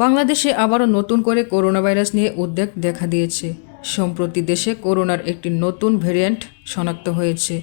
বাংলাদেশে আবারও নতুন করে করোনা ভাইরাস নিয়ে উদ্বেগ দেখা দিয়েছে। সম্প্রতি দেশে করোনার একটি নতুন ভ্যারিয়েন্ট শনাক্ত হয়েছে,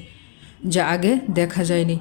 যা আগে দেখা যায়নি।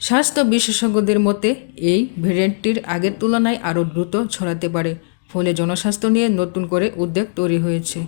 স্বাস্থ্য বিশেষজ্ঞদের মতে, এই ভ্যারিয়েন্টটির আগের তুলনায় আরও দ্রুত ছড়াতে পারে, ফলে জনস্বাস্থ্য নিয়ে নতুন করে উদ্বেগ তৈরি হয়েছে।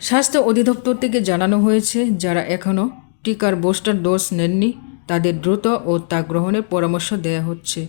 স্বাস্থ্য অধিদপ্তর থেকে জানানো হয়েছে, যারা এখনও টিকার বুস্টার ডোজ নেননি, তাদের দ্রুত ও তা গ্রহণের পরামর্শ দেওয়া হচ্ছে।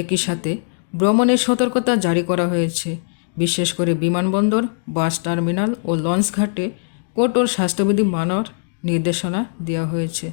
একই সাথে ভ্রমণের সতর্কতা জারি করা হয়েছে। বিশেষ করে বিমানবন্দর, বাস টার্মিনাল ও লঞ্চ ঘাটে কঠোর স্বাস্থ্যবিধি মানার নির্দেশনা দেওয়া হয়েছে।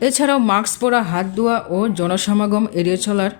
এছাড়াও মাস্ক পরা, হাত ধোয়া ও জনসমাগম এড়িয়ে চলার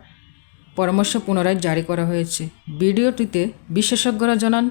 পরামর্শ পুনরায় জারি করা হয়েছে। ভিডিওটিতে বিশেষজ্ঞরা জানান,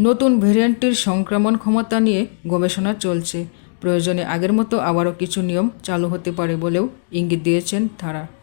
নতুন ভ্যারিয়েন্টটির সংক্রমণ ক্ষমতা নিয়ে গবেষণা চলছে। প্রয়োজনে আগের মতো আবারও কিছু নিয়ম চালু হতে পারে বলেও ইঙ্গিত দিয়েছেন তারা।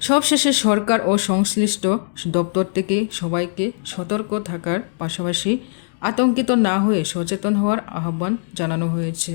সবশেষে সরকার ও সংশ্লিষ্ট দপ্তর থেকে সবাইকে সতর্ক থাকার পাশাপাশি আতঙ্কিত না হয়ে সচেতন হওয়ার আহ্বান জানানো হয়েছে।